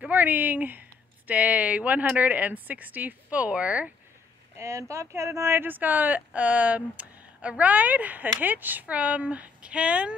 Good morning. It's day 164, and Bobcat and I just got um, a ride, a hitch from Ken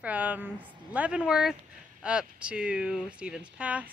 from Leavenworth up to Stevens Pass,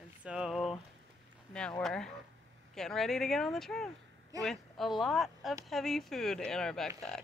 and so now we're getting ready to get on the trail Yeah. with a lot of heavy food in our backpacks.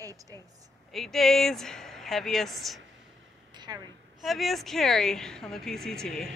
Eight days. Eight days, heaviest Carry. Heaviest carry on the PCT.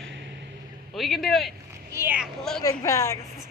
We can do it. Yeah, loading packs.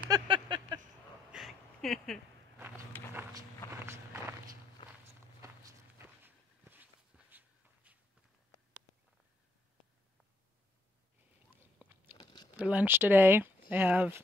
For lunch today, I have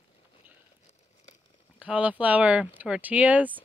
cauliflower tortillas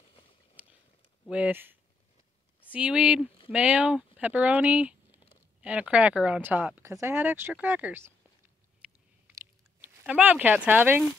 with seaweed, mayo, pepperoni, and a cracker on top because I had extra crackers. And Bobcat's having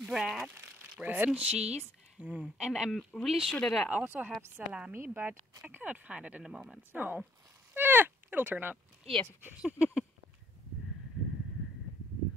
Bread. bread. Cheese. Mm. And I'm really sure that I also have salami, but I cannot find it in the moment. So. Oh, eh, it'll turn up. Yes, of course.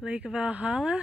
Lake of Valhalla.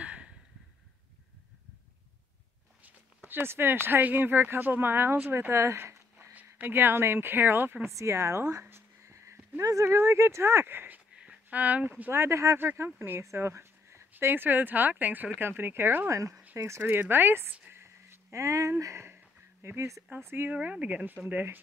Just finished hiking for a couple miles with a, a gal named Carol from Seattle. And it was a really good talk. I'm glad to have her company. So thanks for the talk, thanks for the company, Carol, and thanks for the advice. And maybe I'll see you around again someday.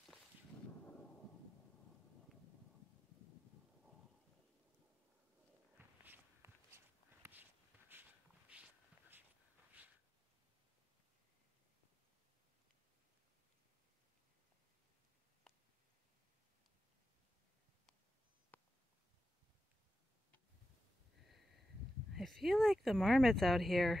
Feel like the marmots out here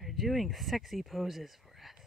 are doing sexy poses for us.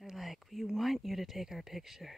They're like, we want you to take our picture.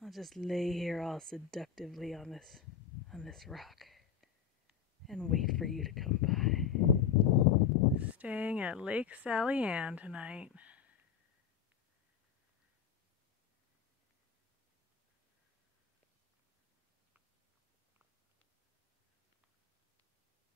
I'll just lay here all seductively on this on this rock and wait for you to come by. Staying at Lake Sally Ann tonight.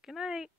Good night.